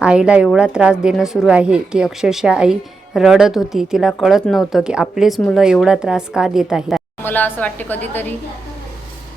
आईला एवढा त्रास देणं सुरू आहे की अक्षरशः आई रडत होती. तिला कळत नव्हतं की आपलेच मुलं एवढा त्रास का देत आहे मला असं वाटते कधीतरी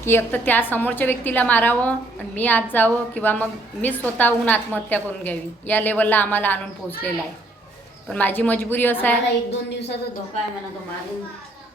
की एक तर त्या समोरच्या व्यक्तीला मारावं आणि मी आत जावं किंवा मग मी स्वतःहून आत्महत्या करून घ्यावी. या लेवलला आम्हाला आणून पोहोचलेलं आहे. पण माझी मजबुरी असं आहे एक दोन दिवसाचा धोका आहे. म्हणा तो मारून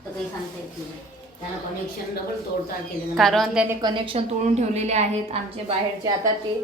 तर काही सांगता येत नाही. त्यानं कनेक्शन डबल केले. म्हणा. कारण त्याने कनेक्शन तोडून ठेवलेले आहेत आमचे बाहेरचे. आता ते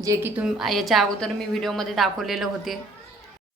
जे की तुम याच्या अगोदर मी व्हिडिओमध्ये दाखवलेलं होते.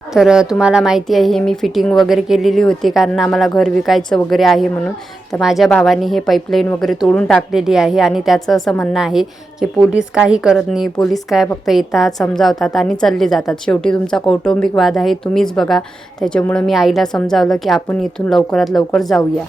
तर तुम्हाला माहिती आहे हे मी फिटिंग वगैरे केलेली होती कारण आम्हाला घर विकायचं वगैरे आहे म्हणून. तर माझ्या भावाने हे पाईपलाईन वगैरे तोडून टाकलेली आहे आणि त्याचं असं म्हणणं आहे की पोलीस काही करत नाही. पोलीस काय फक्त येतात समजावतात आणि चालले जातात. शेवटी तुमचा कौटुंबिक वाद आहे तुम्हीच बघा. त्याच्यामुळं मी आईला समजावलं की आपण इथून लवकरात लवकर जाऊया.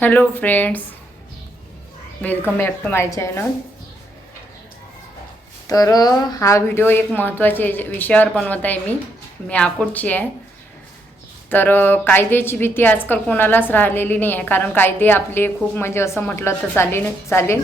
Hello friends welcome back to my channel तर हा व्हिडिओ एक महत्त्वाच्या विषयावर बनवत आहे मी. मी आकोटची आहे. तर कायद्याची भीती आजकाल कोणालाच राहिलेली नाही आहे. कारण कायदे आपले खूप म्हणजे असं म्हटलं तर चालेल चालेल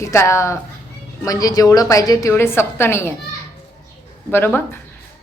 की का म्हणजे जेवढं पाहिजे तेवढे सक्त नाही आहे. बरोबर?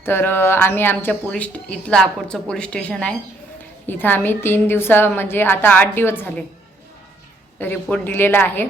तर आम्ही आमच्या पोलीस इथलं आकोटचं पोलीस स्टेशन आहे. इथं आम्ही तीन दिवसा म्हणजे आता आठ दिवस झाले. रिपोर्ट दिलेला आहे.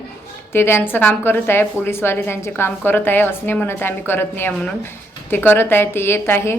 ते त्यांचं काम करत आहे पोलीसवाले त्यांचे काम करत आहे असं नाही म्हणत आहे आम्ही करत नाही आहे म्हणून. ते करत आहे ते येत आहे.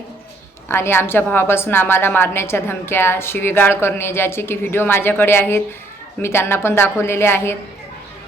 आणि आमच्या भावापासून आम्हाला मारण्याच्या धमक्या शिवीगाळ करणे ज्याचे की व्हिडिओ माझ्याकडे आहेत मी त्यांना पण दाखवलेले आहेत.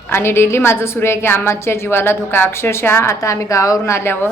आणि डेली माझं सुरू आहे की आमच्या जीवाला धोका. अक्षरशः आता आम्ही गावावरून आल्यावर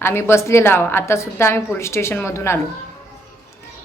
आम्ही बसलेलो आहोत. आतासुद्धा आम्ही पोलीस स्टेशनमधून आलो.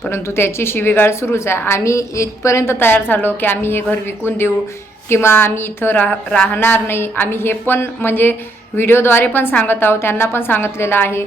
परंतु त्याची शिवीगाळ सुरूच आहे. आम्ही इथपर्यंत तयार झालो की आम्ही हे घर विकून देऊ. किंवा आम्ही इथं राह राहणार नाही. आम्ही हे पण म्हणजे व्हिडिओद्वारे पण सांगत आहोत त्यांना पण सांगितलेलं आहे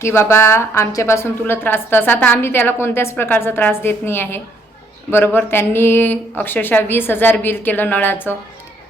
की बाबा आमच्यापासून तुला त्रास तसा तर आम्ही त्याला कोणत्याच प्रकारचा त्रास देत नाही आहे. बरोबर? त्यांनी अक्षरशः वीस हजार बिल केलं नळाचं.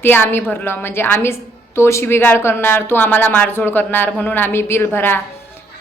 ते आम्ही भरलं. म्हणजे आम्हीच तो शिवीगाळ करणार तो आम्हाला मारझोड करणार म्हणून आम्ही बिल भरा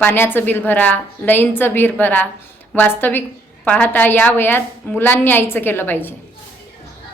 पाण्याचं बिल भरा लाईनचं बिल भरा. वास्तविक पाहता या वयात मुलांनी आईचं केलं पाहिजे.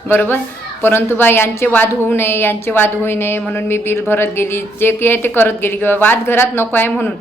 बरोबर? परंतु बा यांचे वाद होऊ नये यांचे वाद होऊ नये म्हणून मी बिल भरत गेली. जे काही आहे ते करत गेली. किंवा वाद घरात नको आहे म्हणून.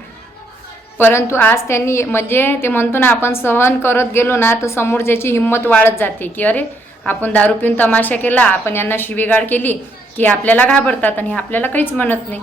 परंतु आज त्यांनी म्हणजे ते म्हणतो ना आपण सहन करत गेलो ना तर समोरच्याची हिंमत वाढत जाते की अरे आपण दारू पिऊन तमाशा केला आपण यांना शिवीगाळ केली की आपल्याला घाबरतात आणि आपल्याला काहीच म्हणत नाही.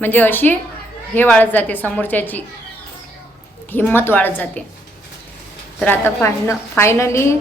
म्हणजे अशी हे वाढत जाते समोरच्याची हिंमत वाढत जाते. तर आता फायन फायनली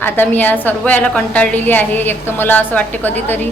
आता मी या सर्व याला कंटाळलेली आहे. एक तर मला असं वाटते कधीतरी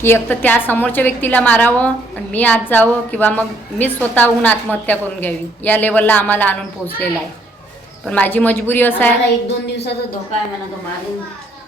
की एक तर त्या समोरच्या व्यक्तीला मारावं आणि मी आत जावं किंवा मग मी स्वतःहून आत्महत्या करून घ्यावी. या लेवलला आम्हाला आणून पोहोचलेलं आहे. पण माझी मजबुरी असं आहे एक दोन दिवसाचा धोका आहे म्हणा तो मारून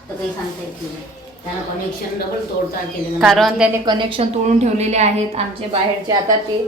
तर काही सांगता येत नाही. त्यानं कनेक्शन डबल तोडताड केले. कारण त्याने कनेक्शन तोडून ठेवलेले आहेत आमचे बाहेरचे. आता ते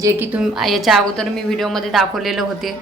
जे की तुम याच्या अगोदर मी व्हिडिओमध्ये दाखवलेलं होते.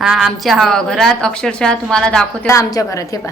हा आमच्या घरात अक्षरशः तुम्हाला दाखवते. आमच्या घरात हे पा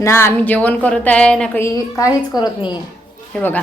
ना आम्ही जेवण करत आहे ना काही काहीच करत नाही आहे हे बघा.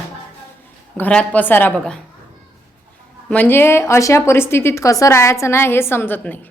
घरात पसारा बघा. म्हणजे अशा परिस्थितीत कसं राहायचं ना हे समजत नाही.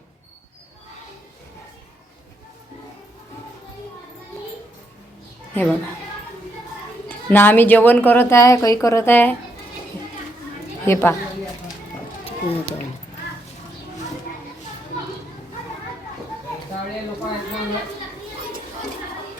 हे बघा. ना आम्ही जेवण करत आहे काही करत आहे. हे पा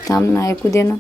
थांब ना ऐकू दे ना.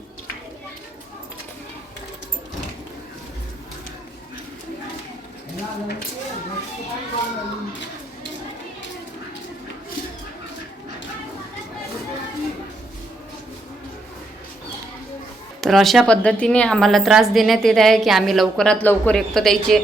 तर अशा पद्धतीने आम्हाला त्रास देण्यात येत आहे की आम्ही लवकरात लवकर एक तर द्यायचे.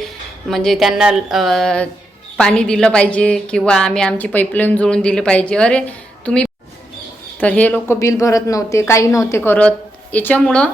म्हणजे त्यांना पाणी दिलं पाहिजे किंवा आम्ही आमची पाईपलाईन जोडून दिली पाहिजे. अरे तर हे लोक बिल भरत नव्हते काही नव्हते करत. याच्यामुळं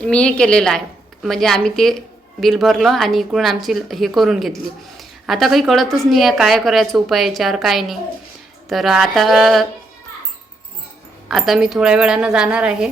मी हे केलेलं आहे. म्हणजे आम्ही ते बिल भरलं आणि इकडून आमची हे करून घेतली. आता काही कळतच नाही आहे काय करायचं उपाय याच्यावर काय नाही. तर आता आता मी थोड्या वेळानं जाणार आहे.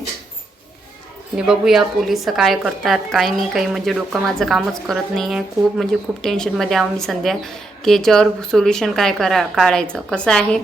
आणि बघूया पोलीस काय करतात काय नाही. काही म्हणजे डोकं माझं कामच करत नाही आहे. खूप म्हणजे खूप टेन्शनमध्ये आहो मी संध्या. की याच्यावर सोल्युशन काय करा काढायचं. कसं आहे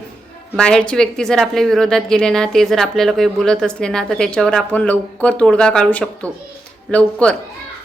बाहेरची व्यक्ती जर आपल्या विरोधात गेले ना ते जर आपल्याला काही बोलत असले ना तर त्याच्यावर आपण लवकर तोडगा काढू शकतो. लवकर.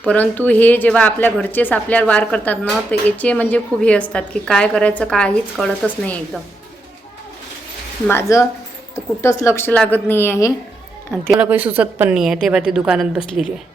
परंतु हे जेव्हा आपल्या घरचेच आपल्यावर वार करतात ना तर याचे म्हणजे खूप हे असतात की काय करायचं काहीच कळतच नाही एकदम. माझं तर कुठंच लक्ष लागत नाही आहे आणि त्याला काही सुचत पण नाही आहे तेव्हा ते दुकानात बसलेली आहे.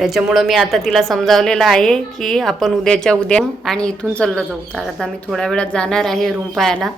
त्याच्यामुळं मी आता तिला समजावलेलं आहे की आपण उद्याच्या उद्या आणि इथून चाललं जाऊ. तर आता मी थोड्या वेळात जाणार आहे रूम पाहायला.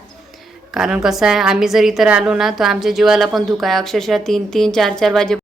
कारण कसं आहे आम्ही जर इतर आलो ना तर आमच्या जीवाला पण धोका आहे. अक्षरशः तीन तीन चार चार वाजे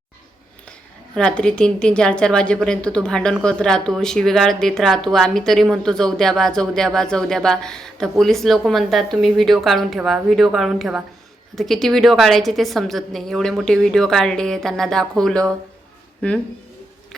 रात्री तीन तीन चार चार वाजेपर्यंत तो भांडण करत राहतो शिवीगाळ देत राहतो. आम्ही तरी म्हणतो जाऊ द्या बा जाऊ द्या बा जाऊ द्या बा. तर पोलीस लोक म्हणतात तुम्ही व्हिडिओ काढून ठेवा व्हिडिओ काढून ठेवा. आता किती व्हिडिओ काढायचे ते समजत नाही. एवढे मोठे व्हिडिओ काढले त्यांना दाखवलं.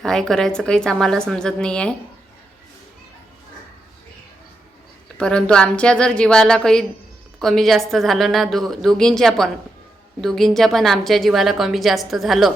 काय करायचं काहीच आम्हाला समजत नाही आहे परंतु आमच्या जर जीवाला काही कमी जास्त झालं ना दो दोघींच्या पण दोघींच्या पण आमच्या जीवाला कमी जास्त झालं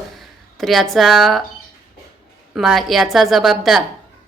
तर याचा मा याचा जबाबदार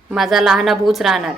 माझा लहाना भाऊच राहणार.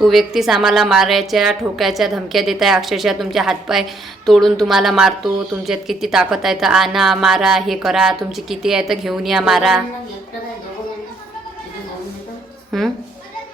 तो व्यक्तीच आम्हाला मारायच्या ठोकायच्या धमक्या देत आहे अक्षरशः तुमचे हातपाय तोडून तुम्हाला मारतो तुमच्यात किती ताकद आहे तर आणा मारा हे करा तुमची किती आहे तर घेऊन या मारा.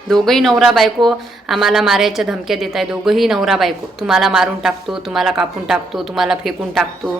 दोघंही नवरा बायको आम्हाला मारायच्या धमक्या देत आहे दोघंही नवरा बायको. तुम्हाला मारून टाकतो तुम्हाला कापून टाकतो तुम्हाला फेकून टाकतो.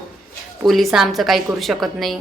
पोलीस आमचं काही करू शकत नाही.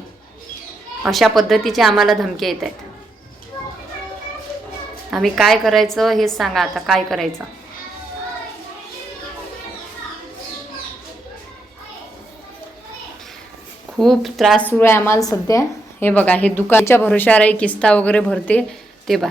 अशा पद्धतीचे आम्हाला धमक्या येत आहेत आम्ही काय करायचं हेच सांगा आता काय करायचं? खूप त्रास सुरू आहे आम्हाला सध्या. हे बघा हे दुकानच्या भरोशावर आहे किस्ता वगैरे भरते ते बा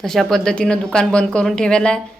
तशा पद्धतीनं दुकान बंद करून ठेवायला आहे.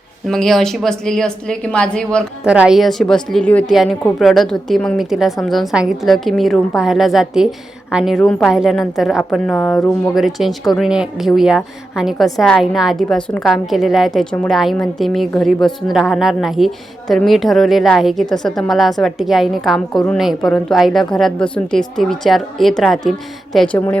मग हे अशी बसलेली असले की माझंही वर्क तर आई अशी बसलेली होती आणि खूप रडत होती. मग मी तिला समजावून सांगितलं की मी रूम पाहायला जाते. आणि रूम पाहिल्यानंतर आपण रूम वगैरे चेंज करून घेऊया. आणि कसं आहे आईनं आधीपासून काम केलेलं आहे त्याच्यामुळे आई म्हणते मी घरी बसून राहणार नाही. तर मी ठरवलेलं आहे की तसं तर मला असं वाटते की आईने काम करू नये परंतु आईला घरात बसून तेच ते विचार येत राहतील. त्याच्यामुळे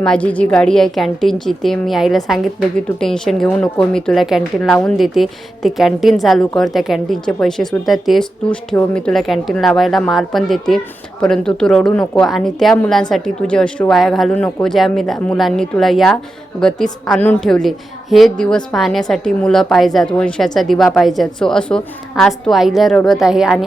माझी जी गाडी आहे कॅन्टीनची ते मी आईला सांगितलं की तू टेन्शन घेऊ नको मी तुला कॅन्टीन लावून देते. ते कॅन्टीन चालू कर त्या कॅन्टीनचे पैसेसुद्धा तेच तूच ठेव मी तुला कॅन्टीन लावायला माल पण देते परंतु तू रडू नको. आणि त्या मुलांसाठी तुझे अश्रू वाया घालू नको. ज्या मिला मुलांनी तुला या गतीस आणून ठेवले हे दिवस पाहण्यासाठी मुलं पाहिजात वंशाचा दिवा पाहिजात. सो असो आज तो आईला रडवत आहे आणि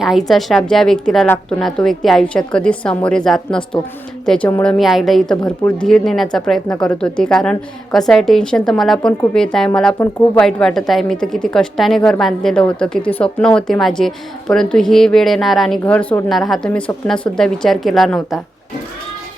आईचा श्राप ज्या व्यक्तीला लागतो ना तो व्यक्ती आयुष्यात कधीच समोरे जात नसतो. त्याच्यामुळं मी आईला इथं भरपूर धीर देण्याचा प्रयत्न करत होते. कारण कसं आहे टेन्शन तर मला पण खूप येत आहे मला पण खूप वाईट वाटत आहे. मी तर किती कष्टाने घर बांधलेलं होतं किती स्वप्न होते माझे. परंतु ही वेळ येणार आणि घर सोडणार हा तर मी स्वप्नातसुद्धा विचार केला नव्हता.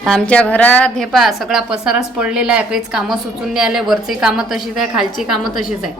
आमच्या घरात हे पा सगळा पसाराच पडलेला आहे. काहीच कामं सुचून नाही आले. वरची कामं तशीच आहे खालची कामं तशीच आहे.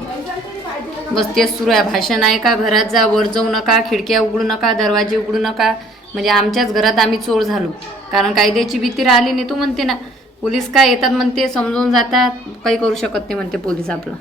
बस तेच सुरू आहे. भाषण आहे का? घरात जा वर जाऊ नका खिडक्या उघडू नका दरवाजे उघडू नका. म्हणजे आमच्याच घरात आम्ही चोर झालो. कारण कायद्याची भीती राहिली नाही तू म्हणते ना पोलीस काय येतात? म्हणते समजून जातात. काही करू शकत नाही म्हणते पोलीस आपलं.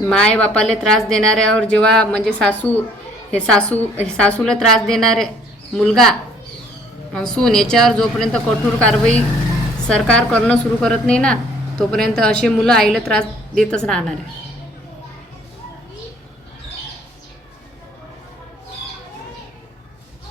माय बापाले त्रास देणाऱ्यावर जेव्हा म्हणजे सासू हे सासू हे सासूला त्रास देणारे मुलगा असून याच्यावर जोपर्यंत कठोर कारवाई सरकार करणं सुरू करत नाही ना तोपर्यंत असे मुलं आईला त्रास देतच राहणार आहे.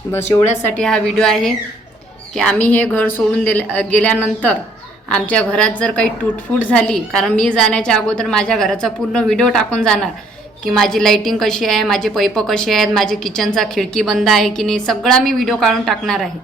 बस एवढ्यासाठी हा व्हिडिओ आहे की आम्ही हे घर सोडून दिल्या गेल्यानंतर आमच्या घरात जर काही तुटफूट झाली कारण मी जाण्याच्या अगोदर माझ्या घराचा पूर्ण व्हिडिओ टाकून जाणार की माझी लाईटिंग कशी आहे माझे पैप कसे आहेत माझे किचनचा खिडकी बंद आहे की नाही सगळा मी व्हिडिओ काढून टाकणार आहे.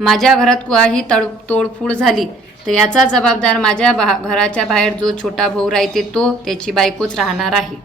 माझ्या घरात काही तड तोडफोड झाली तर याचा जबाबदार माझ्या बा घराच्या बाहेर जो छोटा भाऊ राहते तो त्याची बायकोच राहणार आहे.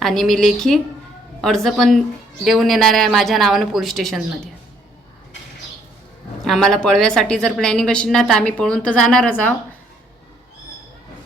आणि मी लेखी अर्ज पण देऊन येणार आहे माझ्या नावानं पोलीस स्टेशनमध्ये. आम्हाला पळव्यासाठी जर प्लॅनिंग असेल ना तर आम्ही पळून तर जाणारच आहो.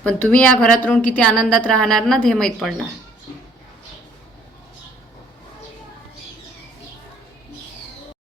पण तुम्ही या घरात राहून किती आनंदात राहणार ना ते माहीत पडणार.